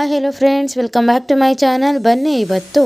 Hi hello friends welcome back to my channel ಬನ್ನಿ, ಇವತ್ತು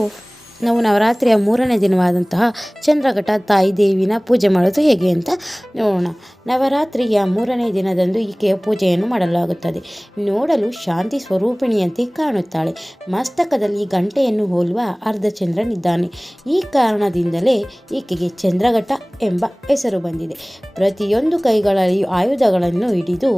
ನಾವು ನವರಾತ್ರಿಯ ಮೂರನೇ ದಿನವಾದಂತಹ ಚಂದ್ರಘಟ ತಾಯಿ ದೇವಿನ ಪೂಜೆ ಮಾಡೋದು ಹೇಗೆ ಅಂತ ನೋಡೋಣ. ನವರಾತ್ರಿಯ ಮೂರನೇ ದಿನದಂದು ಈಕೆಯ ಪೂಜೆಯನ್ನು ಮಾಡಲಾಗುತ್ತದೆ. ನೋಡಲು ಶಾಂತಿ ಸ್ವರೂಪಿಣಿಯಂತೆ ಕಾಣುತ್ತಾಳೆ. ಮಸ್ತಕದಲ್ಲಿ ಗಂಟೆಯನ್ನು ಹೋಲುವ ಅರ್ಧಚಂದ್ರನಿದ್ದಾನೆ. ಈ ಕಾರಣದಿಂದಲೇ ಈಕೆಗೆ ಚಂದ್ರಘಟ ಎಂಬ ಹೆಸರು ಬಂದಿದೆ. ಪ್ರತಿಯೊಂದು ಕೈಗಳಲ್ಲಿ ಆಯುಧಗಳನ್ನು ಹಿಡಿದು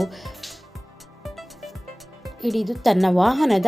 ಹಿಡಿದು ತನ್ನ ವಾಹನದ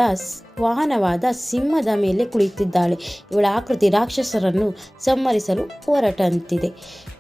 ವಾಹನವಾದ ಸಿಂಹದ ಮೇಲೆ ಕುಳಿತಿದ್ದಾಳೆ. ಇವಳ ಆಕೃತಿ ರಾಕ್ಷಸರನ್ನು ಸಂಹರಿಸಲು ಹೊರಟಂತಿದೆ.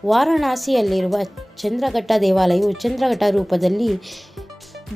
ವಾರಣಾಸಿಯಲ್ಲಿರುವ ಚಂದ್ರಘಟ್ಟ ದೇವಾಲಯವು ಚಂದ್ರಘಟ್ಟ ರೂಪದಲ್ಲಿ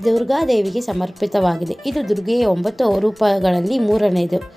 ದುರ್ಗಾದೇವಿಗೆ ಸಮರ್ಪಿತವಾಗಿದೆ. ಇದು ದುರ್ಗೆಯ ಒಂಬತ್ತು ರೂಪಗಳಲ್ಲಿ ಮೂರನೆಯದು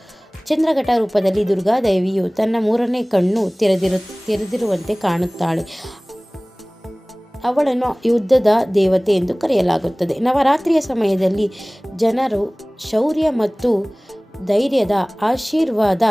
ಚಂದ್ರಘಟ ರೂಪದಲ್ಲಿ ದುರ್ಗಾದೇವಿಯು ತನ್ನ ಮೂರನೇ ಕಣ್ಣು ತೆರೆದಿರು, ತೆರೆದಿರುವಂತೆ ಕಾಣುತ್ತಾಳೆ. ಅವಳನ್ನು ಯುದ್ಧದ ದೇವತೆ ಎಂದು ಕರೆಯಲಾಗುತ್ತದೆ. ನವರಾತ್ರಿಯ ಸಮಯದಲ್ಲಿ ಜನರು ಶೌರ್ಯ ಮತ್ತು ಧೈರ್ಯದ ಆಶೀರ್ವಾದ,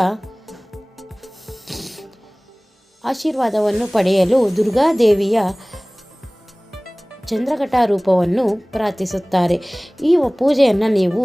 ಆಶೀರ್ವಾದವನ್ನು ಪಡೆಯಲು ದುರ್ಗಾದೇವಿಯ ಚಂದ್ರಘಟ ರೂಪವನ್ನು ಪ್ರಾರ್ಥಿಸುತ್ತಾರೆ. ಈ ಪೂಜೆಯನ್ನು ನೀವು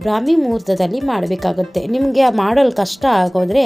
ಬ್ರಾಹ್ಮಿ ಮುಹೂರ್ತದಲ್ಲಿ ಮಾಡಬೇಕಾಗುತ್ತೆ. ನಿಮಗೆ ಮಾಡಲು ಕಷ್ಟ ಆಗೋದ್ರೆ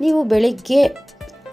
ನೀವು ಬೆಳಿಗ್ಗೆ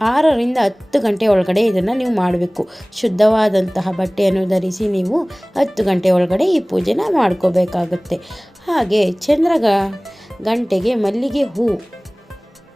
ಆರರಿಂದ ಹತ್ತು ಗಂಟೆ ಒಳಗಡೆ ಇದನ್ನು ನೀವು ಮಾಡಬೇಕು. ಶುದ್ಧವಾದಂತಹ ಬಟ್ಟೆಯನ್ನು ಧರಿಸಿ ನೀವು ಹತ್ತು ಗಂಟೆ ಒಳಗಡೆ ಈ ಪೂಜೆನ ಮಾಡ್ಕೋಬೇಕಾಗುತ್ತೆ. ಹಾಗೆ ಚಂದ್ರ ಗಂಟೆಗೆ ಮಲ್ಲಿಗೆ ಹೂ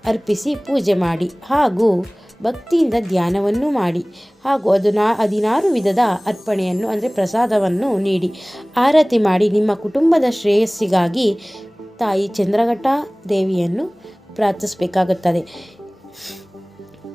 ಅರ್ಪಿಸಿ ಪೂಜೆ ಮಾಡಿ ಹಾಗೂ ಭಕ್ತಿಯಿಂದ ಧ್ಯಾನವನ್ನು ಮಾಡಿ ಹಾಗೂ ಅದು ನಾ ಹದಿನಾರು ವಿಧದ ಅರ್ಪಣೆಯನ್ನು ಅಂದರೆ ಪ್ರಸಾದವನ್ನು ನೀಡಿ ಆರತಿ ಮಾಡಿ ನಿಮ್ಮ ಕುಟುಂಬದ ಶ್ರೇಯಸ್ಸಿಗಾಗಿ ತಾಯಿ ಚಂದ್ರಘಟ್ಟ ದೇವಿಯನ್ನು ಪ್ರಾರ್ಥಿಸಬೇಕಾಗುತ್ತದೆ.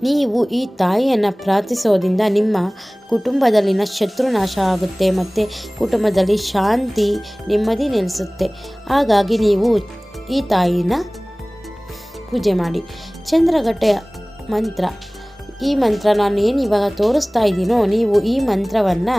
ನೀವು ಈ ತಾಯಿಯನ್ನು ಪ್ರಾರ್ಥಿಸೋದ್ರಿಂದ ನಿಮ್ಮ ಕುಟುಂಬದಲ್ಲಿನ ಶತ್ರು ನಾಶ ಆಗುತ್ತೆ ಮತ್ತು ಕುಟುಂಬದಲ್ಲಿ ಶಾಂತಿ ನೆಮ್ಮದಿ ನೆಲೆಸುತ್ತೆ. ಹಾಗಾಗಿ ನೀವು ಈ ತಾಯಿನ ಪೂಜೆ ಮಾಡಿ. ಚಂದ್ರಗಟ್ಟೆಯ ಮಂತ್ರ. ಈ ಮಂತ್ರ ನಾನು ಏನು ಇವಾಗ ತೋರಿಸ್ತಾ ಇದ್ದೀನೋ ನೀವು ಈ ಮಂತ್ರವನ್ನು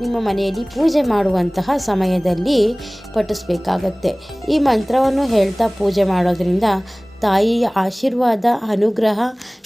ನಿಮ್ಮ ಮನೆಯಲ್ಲಿ ಪೂಜೆ ಮಾಡುವಂತಹ ಸಮಯದಲ್ಲಿ ಪಠಿಸ್ಬೇಕಾಗತ್ತೆ. ಈ ಮಂತ್ರವನ್ನು ಹೇಳ್ತಾ ಪೂಜೆ ಮಾಡೋದ್ರಿಂದ ತಾಯಿಯ ಆಶೀರ್ವಾದ, ಅನುಗ್ರಹ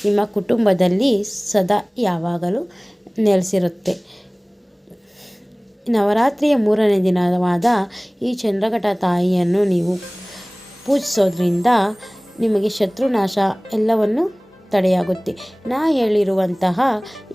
ನಿಮ್ಮ ಕುಟುಂಬದಲ್ಲಿ ಸದಾ ಯಾವಾಗಲೂ ನೆಲೆಸಿರುತ್ತೆ. ನವರಾತ್ರಿಯ ಮೂರನೇ ದಿನವಾದ ಈ ಚಂದ್ರಘಟ ತಾಯಿಯನ್ನು ನೀವು ಪೂಜಿಸೋದ್ರಿಂದ ನಿಮಗೆ ಶತ್ರುನಾಶ ಎಲ್ಲವನ್ನು ತಡೆಯಾಗುತ್ತೆ. ನಾ ಹೇಳಿರುವಂತಹ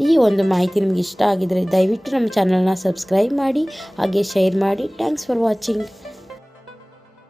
ಈ ಒಂದು ಮಾಹಿತಿ ನಿಮಗೆ ಇಷ್ಟ ಆಗಿದರೆ ದಯವಿಟ್ಟು ನಮ್ಮ ಚಾನಲ್ನ ಸಬ್ಸ್ಕ್ರೈಬ್ ಮಾಡಿ, ಹಾಗೆ ಶೇರ್ ಮಾಡಿ. Thanks for watching.